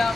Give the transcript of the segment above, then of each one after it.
No,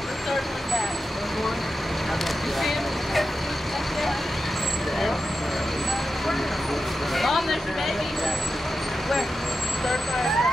see him? Mom, there's baby. Where? Third fire.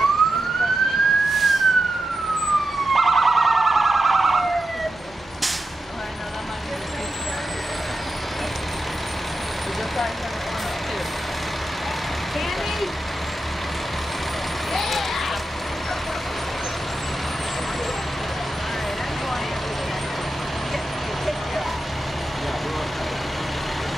Candy?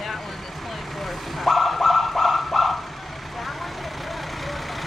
That one is twenty-four.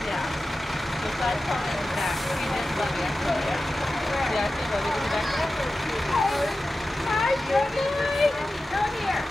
Yeah. The side part in the back. We did love it. Yeah, I think I'll give it back. Hi, Judy. Come here.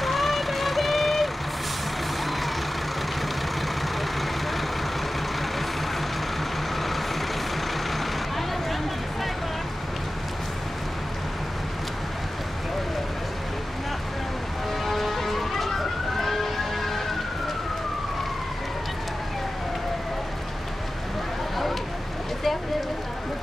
Hi, baby.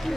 You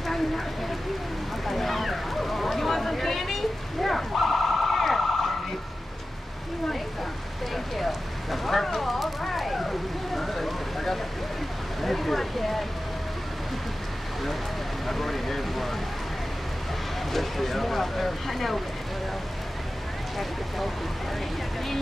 want some candy? Yeah. Thank you.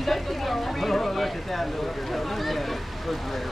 Get another Oh, look at that. Look at it. Look at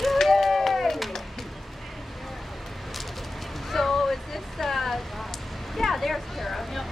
it. So is this, uh, yeah, there's Kara. Yep.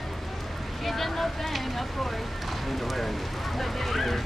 She's in the thing, of course. Into where? The baby.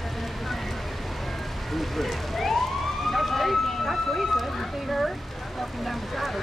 Who's this? That's what he- that's what he said. You see her walking down beside her.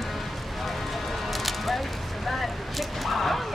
Well, you survived the chicken pox.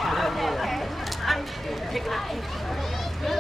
I'm picking up chicken. Yeah,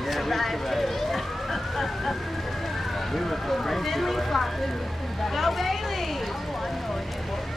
we survived. We went from Springfield. Go Bailey! That was silly. Did you get drink out? Good guy. Uh, Always very good.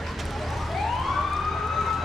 Yeah, I said you're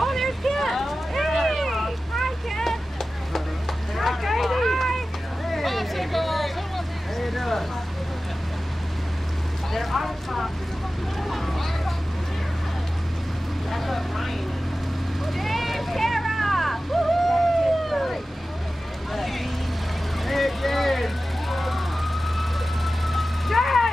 Oh, there's Ken. Hey,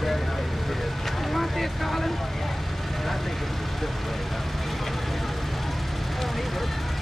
tell you how you did. You want this, Collin? I think it's a stiff way. I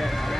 that's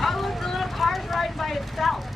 Oh, look, the little car's riding by itself.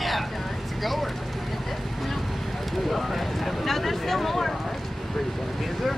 Yeah, it's a goer. No, there's still more. Is there?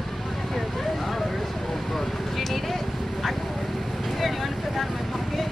Do you need it? Here, do you want to put that in my pocket?